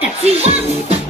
Cả 吗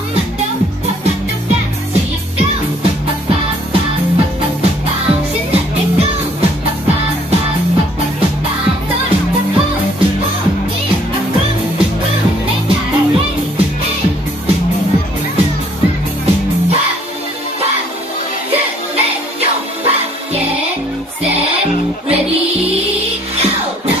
set, ready, go!